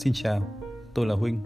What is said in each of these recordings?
Xin chào, tôi là Huynh,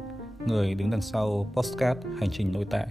người đứng đằng sau postcard Hành trình nội tại.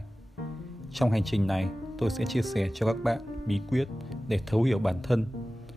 Trong hành trình này, tôi sẽ chia sẻ cho các bạn bí quyết để thấu hiểu bản thân,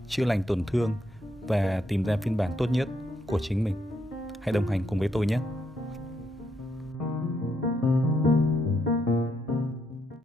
chữa lành tổn thương và tìm ra phiên bản tốt nhất của chính mình. Hãy đồng hành cùng với tôi nhé!